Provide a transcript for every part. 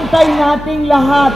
pantay nating lahat.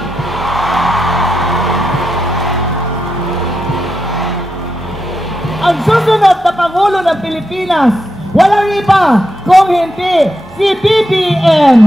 Ang susunod na Pangulo ng Pilipinas, walang iba kung hindi si BBM.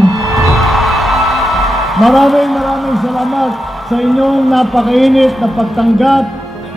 Maraming maraming salamat sa inyong napakainit na pagtanggap.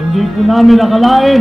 Hindi po namin nakalain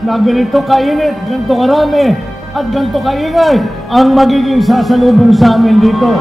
na ganito kainit, ganito karami, at ganito kaingay ang magiging sasalubong sa amin dito.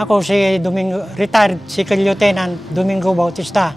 Ako si Domingo, retired Second Lieutenant Domingo Bautista,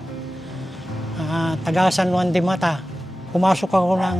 ah, taga San Juan de Mata. Pumasok ako ng,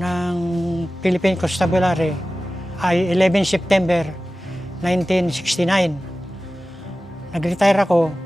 ng Philippine Constabulary ay 11 September 1969. Nag-retire ako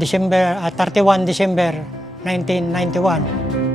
December, ah, 31 December 1991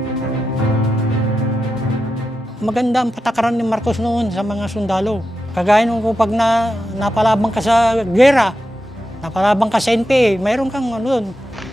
maganda ang patakaran ni Marcos noon sa mga sundalo. Kagaya nung pag na, napalabang ka sa gera, napalabang ka sa NPA, mayroon kang ano doon,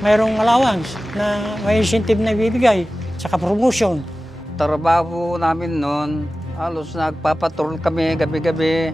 mayroong allowance na may incentive na ibibigay, saka promotion. Trabaho namin noon, halos nagpapatrol kami gabi-gabi.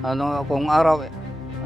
Ano, kung araw,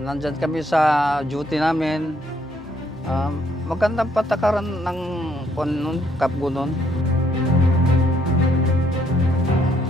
nandyan kami sa duty namin. Um, magandang patakaran ng nun, kapgo nun.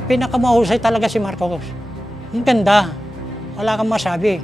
Pinakamahusay talaga si Marcos. Ang ganda. Wala kang masabi.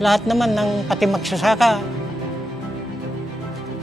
Lahat naman ng pati magsasaka,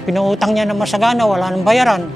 pinuutang niya ng masagana, wala nang bayaran.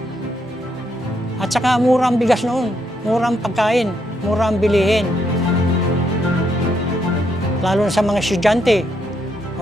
At saka mura ang bigas noon, mura ang pagkain, mura ang bilihin. Lalo na sa mga estudyante,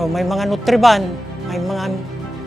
o may mga nutriban, may mga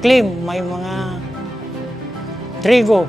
claim, may mga trigo,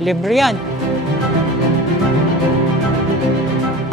libre yan.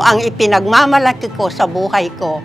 Ang ipinagmamalaki ko sa buhay ko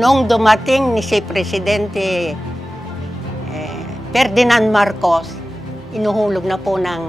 nung dumating ni si Presidente eh, Ferdinand Marcos, inuhulog na po ng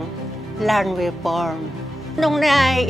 land reform. Nung nai,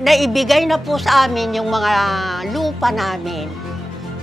naibigay na po sa amin yung mga lupa namin,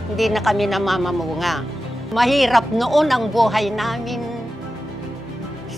hindi na kami namamamunga. Mahirap noon ang buhay namin,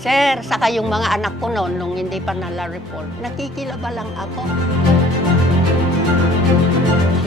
Sir, saka yung mga anak ko noon, nung hindi pa nala-report, nakikilaba lang ako.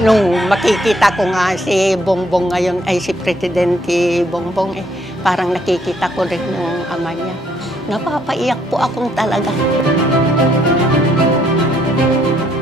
Nung makikita ko nga si Bongbong ngayon, ay si Presidente Bongbong, eh, parang nakikita ko rin yung ama niya. Napapaiyak po akong talaga.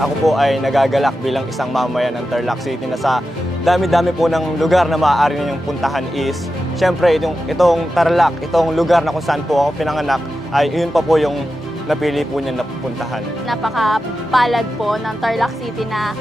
Ako po ay nagagalak bilang isang mamayan ng Tarlac City na sa dami-dami po ng lugar na maaari ninyong puntahan is Siyempre, itong, itong Tarlac, itong lugar na kung saan po ako pinanganak, ay yun pa po yung napili po niya na puntahan. Napakapalad po ng Tarlac City na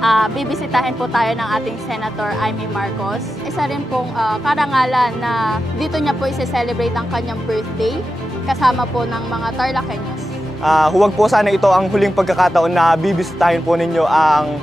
ah, bibisitahin po tayo ng ating Senator Amy Marcos. Isa rin pong ah, karangalan na dito niya po isi-celebrate ang kanyang birthday kasama po ng mga Tarlaceños. Ah, huwag po sana ito ang huling pagkakataon na bibisitahin po ninyo ang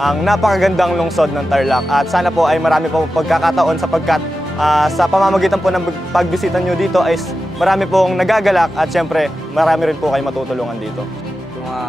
ang napakagandang lungsod ng Tarlac. At sana po ay marami po pagkakataon sapagkat ah, sa pamamagitan po ng pagbisita nyo dito ay marami pong nagagalak at syempre marami rin po kayo matutulungan dito. Mga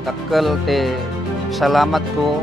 takal te salamat ko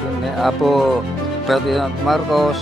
yun eh, apo Ferdinand Marcos,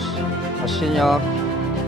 Senyor,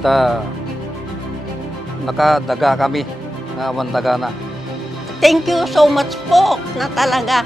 ta nakadaga kami na daga na. Thank you so much po na talaga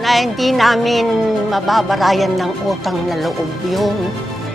na hindi namin mababarayan ng utang na loob yun.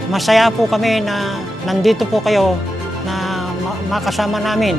Masaya po kami na nandito po kayo na ma- makasama namin.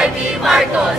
Ivy Marcos.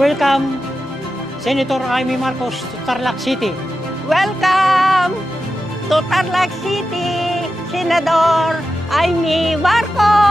Welcome, Senator Amy Marcos to Tarlac City. Welcome to Tarlac City, Senador Amy Marcos!